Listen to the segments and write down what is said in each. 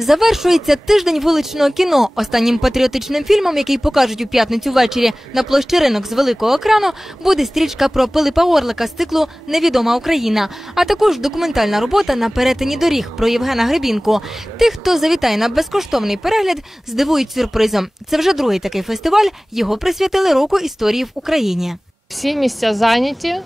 Завершується тиждень вуличного кіно. Останнім патріотичним фільмом, який покажуть у п'ятницю ввечері на площі ринок з великого екрану, буде стрічка про Пилипа Орлика з циклу Невідома Україна, а також документальна робота на перетині доріг про Євгена Гребінку. Тих, хто завітає на безкоштовний перегляд, здивують сюрпризом. Це вже другий такий фестиваль. Його присвятили року історії в Україні. Всі місця зайняті.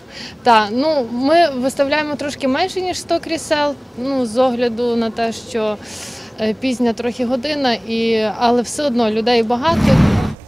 Та ну ми виставляємо трошки менше ніж 100 крісел. Ну з огляду на те, що пізня трохи година, і але все одно людей багато.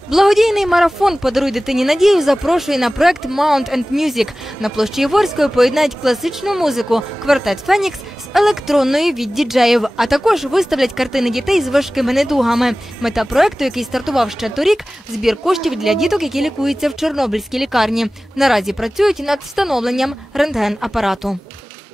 Благодійний марафон Подаруй дитині надію запрошує на проект Mount and Music. На площі Єворської поєднають класичну музику, квартет Фенікс з електронною від діджеїв, а також виставлять картини дітей з важкими недугами. Мета проекту, який стартував ще торік, збір коштів для діток, які лікуються в Чорнобильській лікарні. Наразі працюють над встановленням рентген-апарату.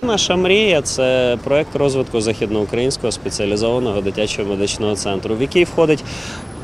Наша мрія це проект розвитку західноукраїнського спеціалізованого дитячого медичного центру, в який входить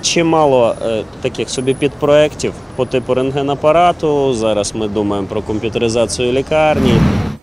чимало е, таких собі підпроєктів по типу рентгенапарату. Зараз ми думаємо про комп'ютеризацію лікарні.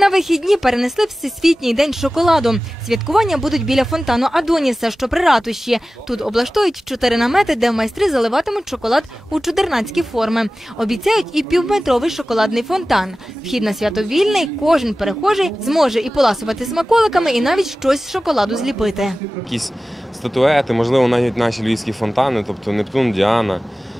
На вихідні перенесли Всесвітній день шоколаду. Святкування будуть біля фонтану Адоніса, що при ратуші. Тут облаштують чотири намети, де майстри заливатимуть шоколад у чудернацькі форми. Обіцяють і півметровий шоколадний фонтан. Вхід на свято вільний, кожен перехожий зможе і поласувати смаколиками, і навіть щось з шоколаду зліпити. якісь статуети, можливо, навіть наші львівські фонтани, тобто Нептун, Діана.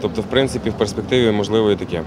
Тобто, в принципі, в перспективі можливо і таке.